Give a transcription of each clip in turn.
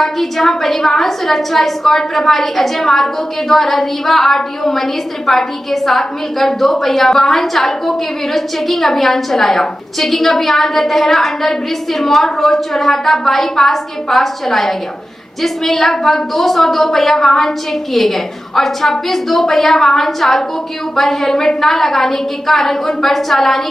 रीवा की जहाँ परिवहन सुरक्षा स्क्वाड प्रभारी अजय मार्गो के द्वारा रीवा आरटीओ मनीष त्रिपाठी के साथ मिलकर दो पहिया वाहन चालकों के विरुद्ध चेकिंग अभियान चलाया। चेकिंग अभियान Ratahara under bridge Sirmaur road Chorhata bypass के पास चलाया गया, जिसमें लगभग 200 दो पहिया वाहन चेक किए गए और 26 दो पहिया वाहन चालकों के ऊपर हेलमेट न लगाने के कारण उन पर चालानी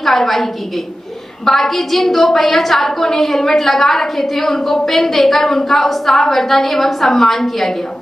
कार्रवाई की गई। बाकी जिन दो पहिया चालकों ने हेलमेट लगा रखे थे, उनको पिन देकर उनका उत्साहवर्धन एवं सम्मान किया गया।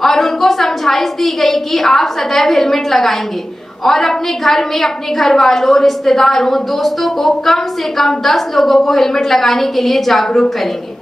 और उनको समझाइश दी गई कि आप सदैव हेलमेट लगाएँगे और अपने घर में अपने घर वालों रिश्तेदारों, दोस्तों को कम से कम 10 लोगों को हेलमेट लगाने के लिए जागरूक करेंगे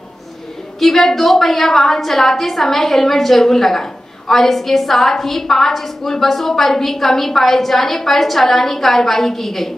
कि वे दो पहिया वाहन चलाते समय हेलमेट ज़रूर लगाएँ और इसके साथ ही पाँच स्कूल बसों पर भी कमी पाए जाने पर चालानी कार्रवाई की गई।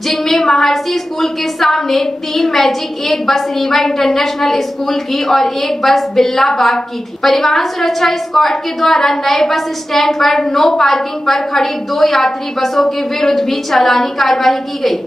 जिनमें महर्षि स्कूल के सामने तीन मैजिक, एक बस रीवा इंटरनेशनल स्कूल की और एक बस बिल्ला बाग की थी। परिवहन सुरक्षा स्क्वाड के द्वारा नए बस स्टैंड पर नो पार्किंग पर खड़ी दो यात्री बसों के विरुद्ध भी चालानी कार्रवाई की गई।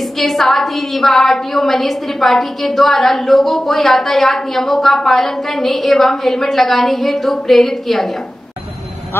इसके साथ ही रीवा आरटीओ मनीष त्रिपाठी के द्वारा लोगों को यातायात नियमों का पालन करने एवं हेलमेट लगाने हेतु प्रेरित किया गया।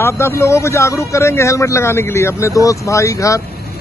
आप दस लोगों को जागरूक करेंगे हेलमेट लगाने के लिए, अपने दोस्त, भाई, घर,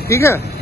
ठीक है?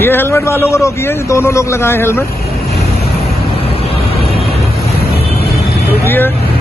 ये हेलमेट वालों को रोकिए ये दोनों लोग लगाए हेलमेट। रोकिए।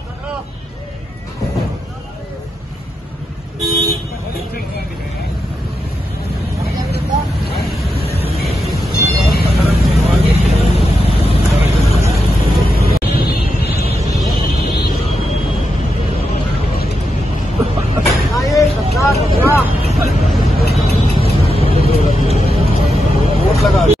लगा